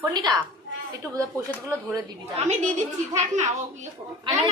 পর্ণিকা একটু প্রসাদগুলো ধরে দিবি আমি দিয়ে দিচ্ছি থাক না ও ইয়ে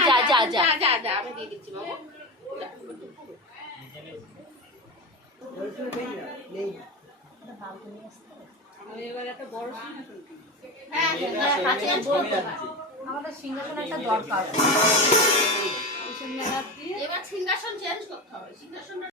যা, যা, যা যা। যা আমি দিয়ে দিচ্ছি বাবু। হ্যাঁ, হ্যাঁ। আমাদের সিংহাসন একটা দরকার এবার সিংহাসন চেঞ্জ করতে হবে সিংহাসনটা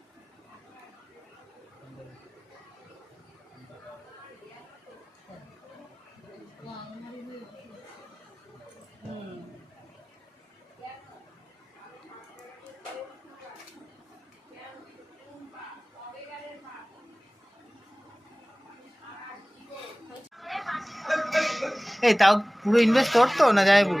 এই তাও পুরো ইনভেস্ট করতো তো না যাই বল।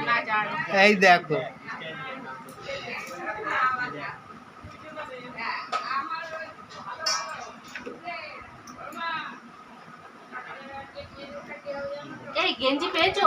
এই দেখো। এই গেঞ্জি পেয়েছ?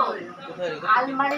আলমারি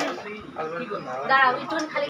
দাঁড়াও খালি